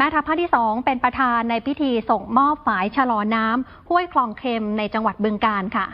แม่ทัพภาคที่ 2 เป็นประธานในพิธีส่งมอบฝายชะลอน้ำห้วยคลองเค็มในจังหวัดบึงกาฬค่ะ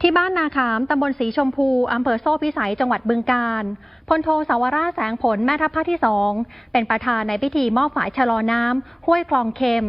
ที่บ้านนาขาม ตำบลสีชมพู อำเภอโซ่พิสัย จังหวัดบึงกาฬ พลโทสาวราแสงผล แม่ทัพภาคที่2เป็นประธานในพิธีมอบฝายชะลอน้ำ ห้วยคลองเค็ม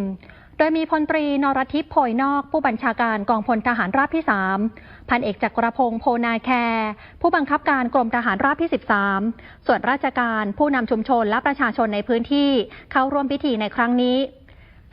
ดยมีพลตรีนรทิพย์โพยนอก ผู้บัญชาการกองพลทหารราบที่ 3 พันเอกจักรพงศ์โพนาแคร์ผู้บังคับการกรมทหารราบที่ 13 ส่วนราชการผู้นำชุมชนและประชาชนในพื้นที่เข้าร่วมพิธีในครั้งนี้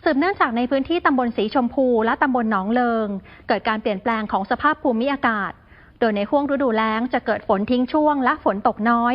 สืบเนื่องจากในพื้นที่ตำบลสีชมพูและตำบลหนองเลิง เกิดการเปลี่ยนแปลงของสภาพภูมิอากาศ โดยในห่วงฤดูแล้งจะเกิดฝนทิ้งช่วงและฝนตกน้อย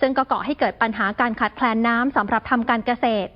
ซึ่งก็ก่อให้เกิดปัญหาการขาดแคลนน้ำสำหรับทำการเกษตร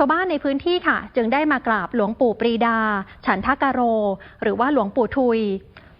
ชาวบ้านในพื้นที่ค่ะ จึงได้มากราบหลวงปู่ปรีดา ฉันทกโร หรือว่าหลวงปู่ทุย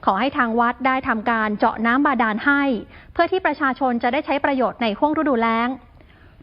ขอให้ทางวัดได้ทำการเจาะน้ำบาดาลให้ เพื่อที่ประชาชนจะได้ใช้ประโยชน์ในห่วงฤดูแล้ง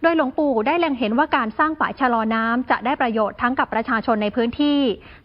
โดยหลวงปู่ได้เล็งเห็นว่าการสร้างฝายชะลอน้ำจะได้ประโยชน์ทั้งกับประชาชนในพื้นที่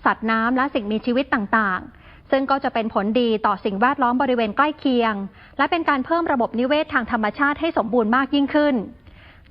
สัตว์น้ำและสิ่งมีชีวิตต่างๆ ซึ่งก็จะเป็นผลดีต่อสิ่งแวดล้อมบริเวณใกล้เคียง และเป็นการเพิ่มระบบนิเวศทางธรรมชาติให้สมบูรณ์มากยิ่งขึ้น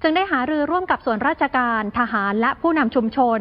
จึงได้หารือร่วมกับส่วนราชการทหารและผู้นำชุมชน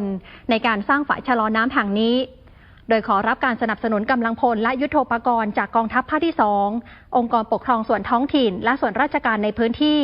ในการสร้างฝายชะลอน้ำแห่งนี้ โดยขอรับการสนับสนุนกำลังพลและยุทโธปกรณ์จากกองทัพภาคที่ 2 องค์กรปกครองส่วนท้องถิ่น และส่วนราชการในพื้นที่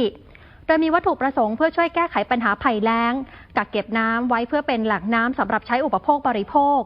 โดยมีวัตถุประสงค์เพื่อช่วยแก้ไขปัญหาภัยแล้ง กักเก็บน้ำไว้เพื่อเป็นแหล่งน้ำสำหรับใช้อุปโภคบริโภค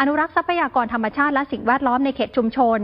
อนุรักษ์ทรัพยากรธรรมชาติและสิ่งแวดล้อมในเขตชุมชน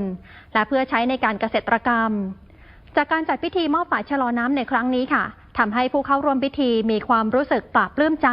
และเพื่อใช้ในการเกษตรกรรม จากการจัดพิธีมอบฝายชะลอน้ำในครั้งนี้ค่ะ ทำให้ผู้เข้าร่วมพิธีมีความรู้สึกปลาบปลื้มใจ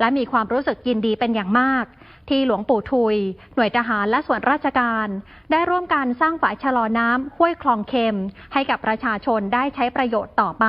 และมีความรู้สึกยินดีเป็นอย่างมาก ที่หลวงปู่ทุย หน่วยทหารและส่วนราชการ ได้ร่วมกันสร้างฝายชะลอน้ำห้วยคลองเค็ม ให้กับประชาชนได้ใช้ประโยชน์ต่อไป